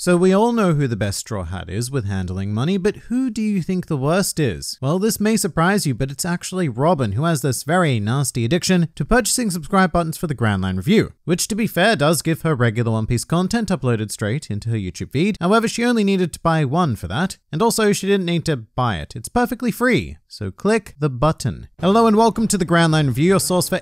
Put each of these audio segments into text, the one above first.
So we all know who the best straw hat is with handling money, but who do you think the worst is? Well, this may surprise you, but it's actually Robin who has this very nasty addiction to purchasing subscribe buttons for the Grand Line Review, which to be fair does give her regular One Piece content uploaded straight into her YouTube feed. However, she only needed to buy one for that, and also she didn't need to buy it. It's perfectly free, so click the button. Hello and welcome to the Grand Line Review, your source for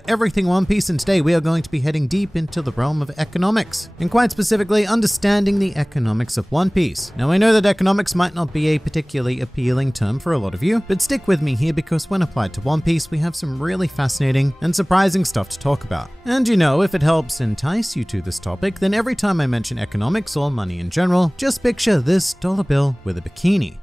everything One Piece, and today we are going to be heading deep into the realm of economics, and quite specifically understanding the economics of One Piece. Now I know that economics might not be a particularly appealing term for a lot of you, but stick with me here because when applied to One Piece, we have some really fascinating and surprising stuff to talk about. And you know, if it helps entice you to this topic, then every time I mention economics or money in general, just picture this dollar bill with a bikini.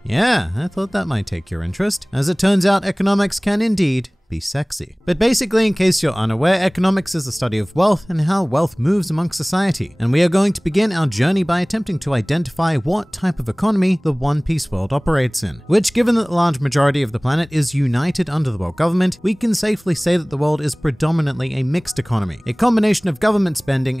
Yeah, I thought that might take your interest. As it turns out, economics can indeed be sexy. But basically, in case you're unaware, economics is the study of wealth and how wealth moves among society. And we are going to begin our journey by attempting to identify what type of economy the One Piece world operates in. Which, given that the large majority of the planet is united under the world government, we can safely say that the world is predominantly a mixed economy, a combination of government spending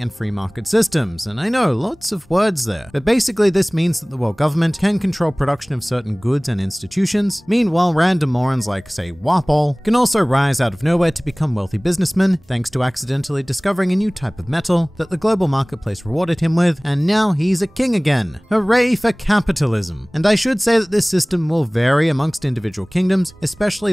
and free market systems. And I know, lots of words there. But basically, this means that the world government can control production of certain goods and institutions. Meanwhile, random morons like, say, Wapol can also rise out of nowhere to become wealthy businessmen thanks to accidentally discovering a new type of metal that the global marketplace rewarded him with, and now he's a king again. Hooray for capitalism! And I should say that this system will vary amongst individual kingdoms, especially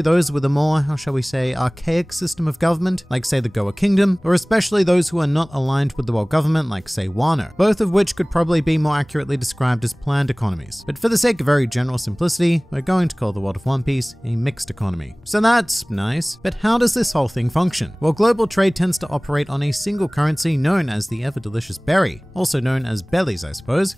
those with a more, how shall we say, archaic system of government, like say the Goa Kingdom, or especially those who are not aligned with the world government, like say Wano, both of which could probably be more accurately described as planned economies. But for the sake of very general simplicity, we're going to call the world of One Piece a mixed economy. So that's nice, but how does this whole thing function? Well, global trade tends to operate on a single currency known as the ever delicious berry, also known as belis, I suppose.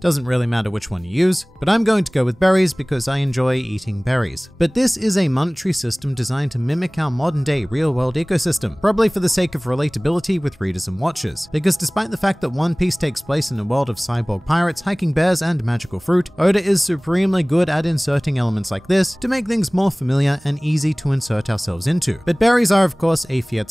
Doesn't really matter which one you use, but I'm going to go with berries because I enjoy eating berries. But this is a monetary system designed to mimic our modern day real world ecosystem, probably for the sake of relatability with readers and watchers. Because despite the fact that One Piece takes place in a world of cyborg pirates, hiking bears, and magical fruit, Oda is supremely good at inserting elements like this to make things more familiar and easy to insert ourselves into. But berries are of course a fiat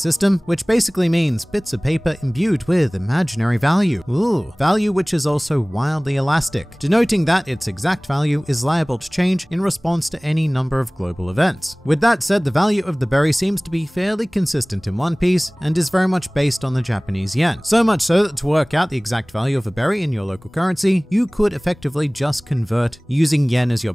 system, which basically means bits of paper imbued with imaginary value. Ooh, value which is also wildly elastic, denoting that its exact value is liable to change in response to any number of global events. With that said, the value of the berry seems to be fairly consistent in One Piece and is very much based on the Japanese yen. So much so that to work out the exact value of a berry in your local currency, you could effectively just convert using yen as your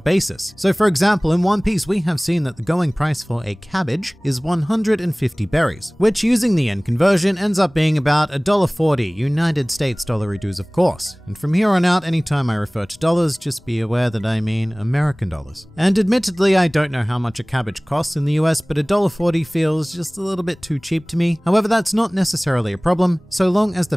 basis. So for example, in One Piece, we have seen that the going price for a cabbage is 150 berries, which using the yen conversion ends up being about $1.40 United States dollar dues of course. And from here on out, anytime I refer to dollars, just be aware that I mean American dollars. And admittedly, I don't know how much a cabbage costs in the US, but $1.40 feels just a little bit too cheap to me. However, that's not necessarily a problem, so long as the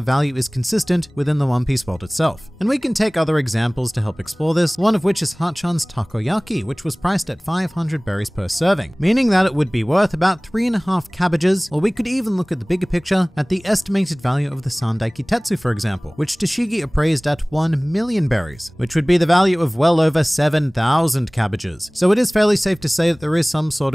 value is consistent within the One Piece world itself. And we can take other examples to help explore this, one of which is Hatchan's Takoyaki, which was priced at 500 berries per serving, meaning that it would be worth about three and a half cabbages, or we could even look at the bigger picture at the estimated value of the Sandai Kitetsu, for example, which Toshigi appraised at 1 million berries, which would be the value of well over 7,000 cabbages. So it is fairly safe to say that there is some sort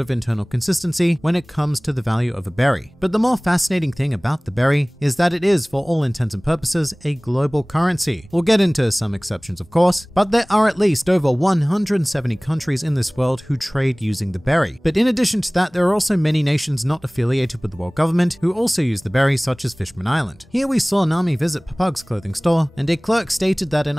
of internal consistency when it comes to the value of a berry. But the more fascinating thing about the berry is that it is, for all intents and purposes, a global currency. We'll get into some exceptions, of course, but there are at least over 170 countries in this world who trade using the berry. But in addition to that, there are also many nations not affiliated with the world government who also use the berry, such as Fishman Island. Here we saw Nami visit Pappag's clothing store, and a clerk stated that an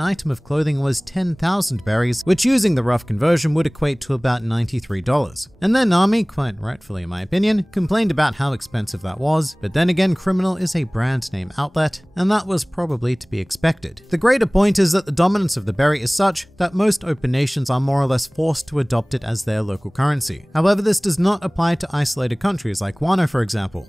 item of clothing was 10,000 berries, which using the rough conversion would equate to about $93. And then Nami, quite rightfully in my opinion, complained about how expensive that was, but then again, Criminal is a brand name outlet, and that was probably to be expected. The greater point is that the dominance of the berry is such that most open nations are more or less forced to adopt it as their local currency. However, this does not apply to isolated countries like Wano, for example.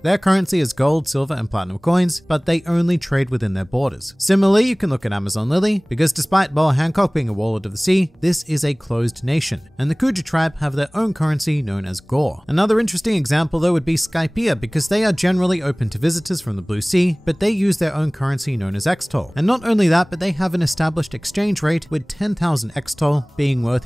Their currency is gold, silver, and platinum coins, but they only trade within their borders. Similarly, you can look at Amazon Lily, because despite Boa Hancock being a warlord of the sea, this is a closed nation, and the Kuja tribe have their own currency known as Gore. Another interesting example though would be Skypiea, because they are generally open to visitors from the Blue Sea, but they use their own currency known as Extol. And not only that, but they have an established exchange rate with 10,000 Extol being worth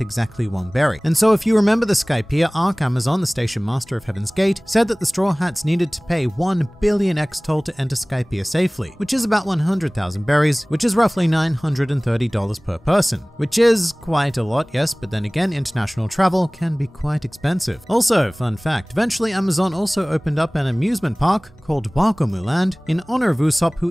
exactly one berry. And so if you remember the Skypiea arc, Amazon, the station master of Heaven's Gate, said that the Straw Hats needed to pay 1 billion Extol to enter Skypiea safely, which is about 100,000 berries, which is roughly $930 per person, which is quite a lot, yes, but then again, international travel can be quite expensive. Also, fun fact, eventually Amazon also opened up an amusement park called Wakomu Land in honor of Usopp who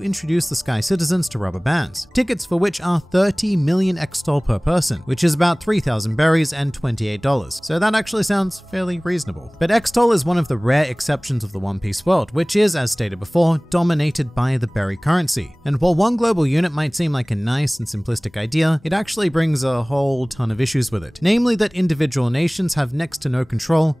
introduced the Sky Citizens to rubber bands, tickets for which are 30 million Extol per person, which is about 3,000 berries and $28. So that actually sounds fairly reasonable. But Extol is one of the rare exceptions of the One Piece world, which is, as stated before, dominated by the berry currency. And while one global unit might seem like a nice and simplistic idea, it actually brings a whole ton of issues with it. Namely that individual nations have next to no control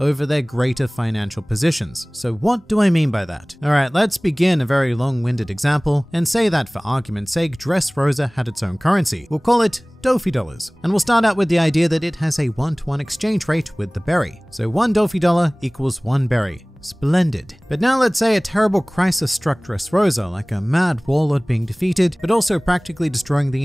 over their greater financial positions. So what do I mean by that? Alright, let's begin a very long-winded example and say that for argument's sake, Dressrosa had its own currency. We'll call it Dofi dollars. And we'll start out with the idea that it has a one-to-one exchange rate with the berry. So one Dofi dollar equals one berry. Splendid. But now let's say a terrible crisis struck Dressrosa, like a mad warlord being defeated, but also practically destroying the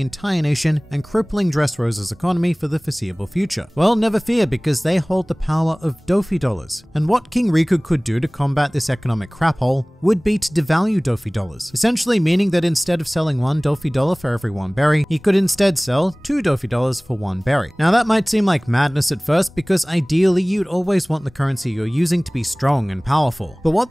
entire nation and crippling Dressrosa's economy for the foreseeable future. Well, never fear, because they hold the power of Dofi dollars. And what King Riku could do to combat this economic crap hole would be to devalue Dofi dollars, essentially meaning that instead of selling one Dofi dollar for every one berry, he could instead sell two Dofi dollars for one berry. Now that might seem like madness at first, because ideally you'd always want the currency you're using to be strong and powerful. But what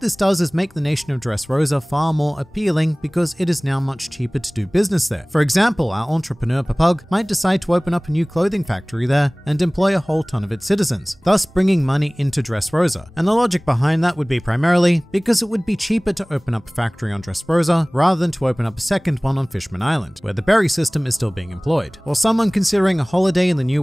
this does is make the nation of Dressrosa far more appealing because it is now much cheaper to do business there. For example, our entrepreneur Pappag might decide to open up a new clothing factory there and employ a whole ton of its citizens, thus bringing money into Dressrosa. And the logic behind that would be primarily because it would be cheaper to open up a factory on Dressrosa rather than to open up a second one on Fishman Island, where the berry system is still being employed. Or someone considering a holiday in the New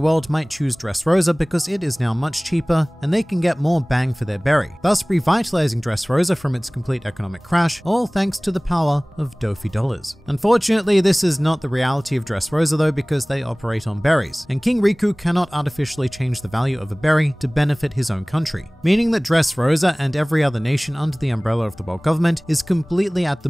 World might choose Dressrosa because it is now much cheaper and they can get more bang for their berry, thus revitalizing Dressrosa from its complete economic crash, all thanks to the power of Dofi dollars. Unfortunately, this is not the reality of Dressrosa though because they operate on berries, and King Riku cannot artificially change the value of a berry to benefit his own country, meaning that Dressrosa and every other nation under the umbrella of the world government is completely at the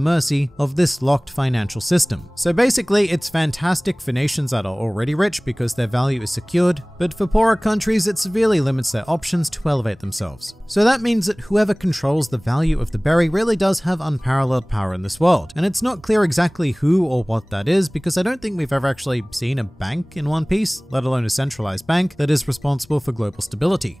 mercy of this locked financial system. So basically, it's fantastic for nations that are already rich because their value is secured, but for poorer countries, it severely limits their options to elevate themselves. So that means that whoever controls the value of the berry really does have unparalleled power in this world, and it's not clear exactly who or what that is because I don't think we've ever actually seen a bank in One Piece, let alone a centralized bank, that is responsible for global stability.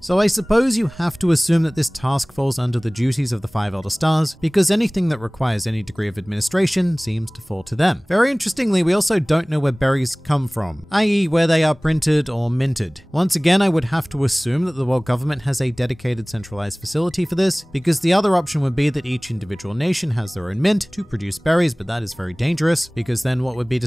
So I suppose you have to assume that this task falls under the duties of the Five Elder Stars, because anything that requires any degree of administration seems to fall to them. Very interestingly, we also don't know where berries come from, i.e. where they are printed or minted. Once again, I would have to assume that the world government has a dedicated centralized facility for this, because the other option would be that each individual nation has their own mint to produce berries, but that is very dangerous because then what would be to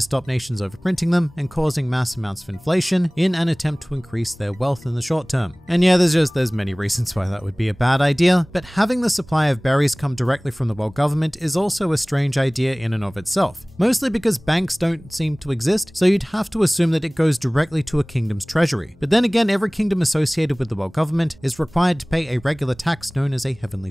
stop nations overprinting them and causing mass amounts of inflation in an attempt to increase their wealth in the short term. And yeah, there's just there's many reasons why that would be a bad idea, but having the supply of berries come directly from the world government is also a strange idea in and of itself. Mostly because banks don't seem to exist, so you'd have to assume that it goes directly to a kingdom's treasury. But then again, every kingdom associated with the world government is required to pay a regular tax known as a heavenly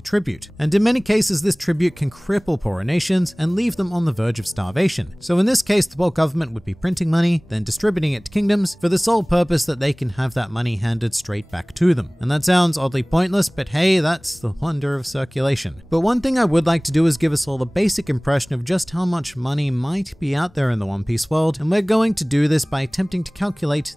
tribute. And in many cases, this tribute can cripple poorer nations and leave them on the verge of starvation so in this case, the world government would be printing money, then distributing it to kingdoms for the sole purpose that they can have that money handed straight back to them. And that sounds oddly pointless, but hey, that's the wonder of circulation. But one thing I would like to do is give us all a basic impression of just how much money might be out there in the One Piece world, and we're going to do this by attempting to calculate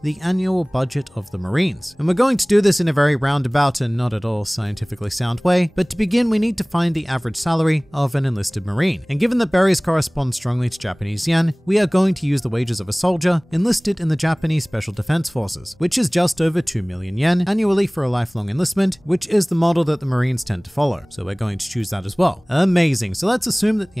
the annual budget of the Marines. And we're going to do this in a very roundabout and not at all scientifically sound way, but to begin we need to find the average salary of an enlisted Marine. And given that berries correspond strongly to Japanese yen, we are going to use the wages of a soldier enlisted in the Japanese Special Defense Forces, which is just over 2 million yen annually for a lifelong enlistment, which is the model that the Marines tend to follow. So we're going to choose that as well. Amazing. So let's assume that the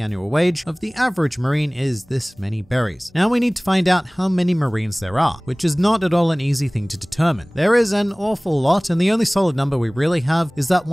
annual wage of the average Marine is this many berries. Now we need to find out how many Marines there are, which is not at all an easy thing to determine. There is an awful lot, and the only solid number we really have is that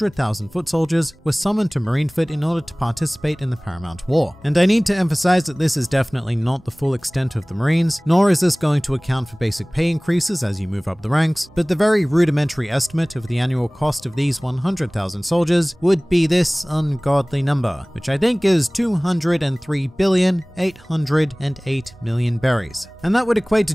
100,000 foot soldiers were summoned to Marineford in order to participate in the Paramount War. And I need to emphasize that this is definitely not the full extent of the Marines, nor is this going to account for basic pay increases as you move up the ranks, but the very rudimentary estimate of the annual cost of these 100,000 soldiers would be this ungodly number, which I think is 203 billion 808 million berries. And that would equate to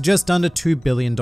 just under $2 billion.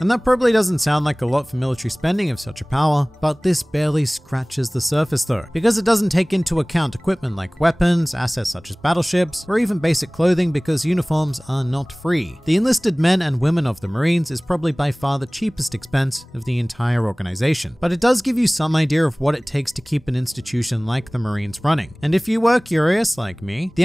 And that probably doesn't sound like a lot for military spending of such a power, but this barely scratches scratches the surface though, because it doesn't take into account equipment like weapons, assets such as battleships, or even basic clothing because uniforms are not free. The enlisted men and women of the Marines is probably by far the cheapest expense of the entire organization, but it does give you some idea of what it takes to keep an institution like the Marines running. And if you were curious, like me, the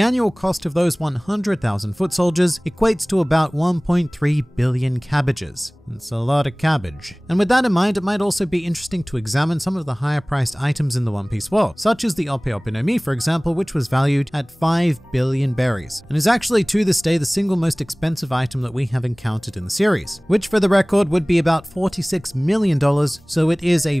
annual cost of those 100,000 foot soldiers equates to about 1.3 billion cabbages. It's a lot of cabbage. And with that in mind, it might also be interesting to examine some of the higher priced items in the One Piece world, such as the Ope Ope no Mi, for example, which was valued at 5 billion berries, and is actually to this day the single most expensive item that we have encountered in the series, which for the record would be about $46 million, so it is a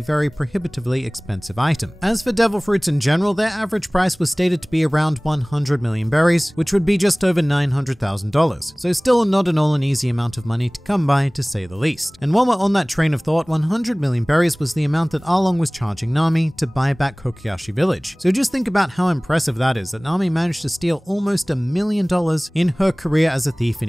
very prohibitively expensive item. As for devil fruits in general, their average price was stated to be around 100 million berries, which would be just over $900,000, so still not an all an easy amount of money to come by to say the the least. And while we're on that train of thought, 100 million berries was the amount that Arlong was charging Nami to buy back Kokoyashi Village. So just think about how impressive that is that Nami managed to steal almost a million dollars in her career as a thief in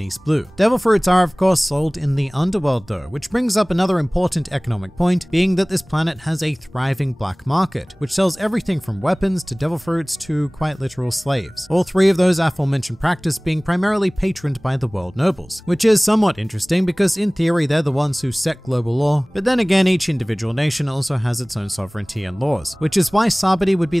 East Blue. Devil fruits are of course sold in the underworld though, which brings up another important economic point, being that this planet has a thriving black market, which sells everything from weapons to devil fruits to quite literal slaves. All three of those aforementioned practice being primarily patroned by the world nobles, which is somewhat interesting because in theory they're the ones who set global law, but then again, each individual nation also has its own sovereignty and laws, which is why Sabaody would be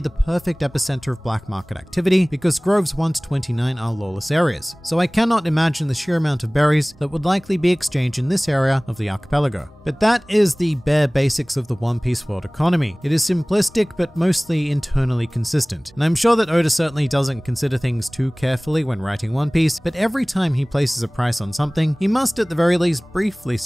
the perfect epicenter of black market activity because Groves 1 to 29 are lawless areas. So I cannot imagine the sheer amount of berries that would likely be exchanged in this area of the archipelago. But that is the bare basics of the One Piece world economy. It is simplistic but mostly internally consistent. And I'm sure that Oda certainly doesn't consider things too carefully when writing One Piece, but every time he places a price on something, he must at the very least briefly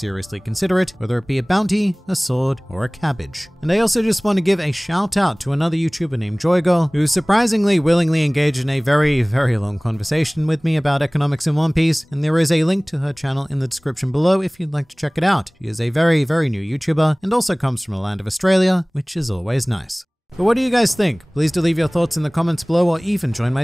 seriously consider it, whether it be a bounty, a sword, or a cabbage. And I also just want to give a shout out to another YouTuber named Joygirl, who surprisingly willingly engaged in a very, very long conversation with me about economics in One Piece, and there is a link to her channel in the description below if you'd like to check it out. She is a very, very new YouTuber and also comes from the land of Australia, which is always nice. But what do you guys think? Please do leave your thoughts in the comments below or even join my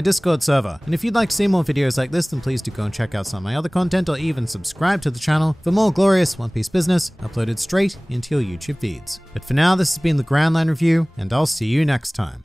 Discord server. And if you'd like to see more videos like this, then please do go and check out some of my other content or even subscribe to the channel for more glorious One Piece business uploaded straight into your YouTube feeds. But for now, this has been the Grand Line Review, and I'll see you next time.